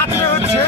রাত্রে হচ্ছে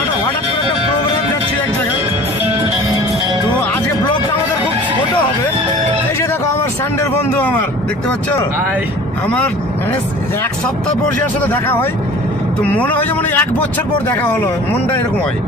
আমরা হঠাৎ করে একটা প্রোগ্রাম যাচ্ছি এক জায়গায়। তো আজকে ব্লগটা আমাদের খুব ছোট হবে। এই যে দেখো আমার সানডের বন্ধু আমার দেখতে পাচ্ছ? আমার মানে এক সপ্তাহ পর যার সাথে দেখা হয় তো মনে হয় যে মানে এক বছর পর দেখা হলো মনটা এরকম হয়।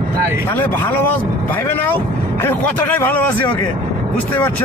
তাহলে ভালোবাস ভাইবে নাও আমি কতটাই ভালোবাসি ওকে বুঝতে পারছ?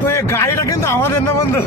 তো এই গাড়িটা কিন্তু আমাদের না বন্ধু।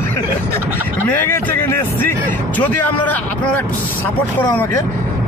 মেয়ে গেছে কিন্তু এসছি। যদি আপনারা আপনারা একটু সাপোর্ট করো আমাকে।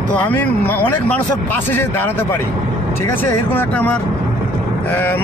তো আমি অনেক মানুষের পাশে যে দাঁড়াতে পারি। ঠিক আছে? এরকম একটা আমার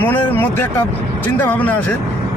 মনের মধ্যে একটা চিন্তা ভাবনা আছে।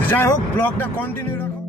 যাই হোক, ব্লগটা কন্টিনিউ রাখো।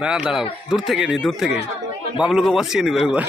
দাঁড়াও দাঁড়াও দূর থেকে নি দূর থেকে। বাবলুকে বসিয়ে নিবে একবার।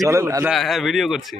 চলেন না হ্যাঁ ভিডিও করছি।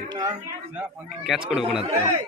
ক্যাচ করব কোন টাইমে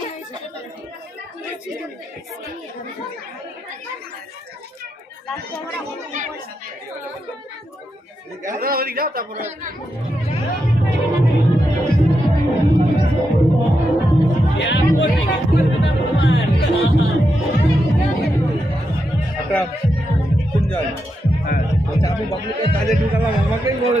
অনেক মনে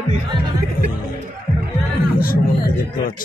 দেখতে পাচ্ছ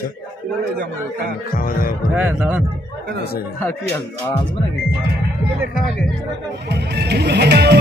খাওয়া দাওয়া করে হ্যাঁ দাঁড়ান। আর কি আসবে? আসবে নাকি?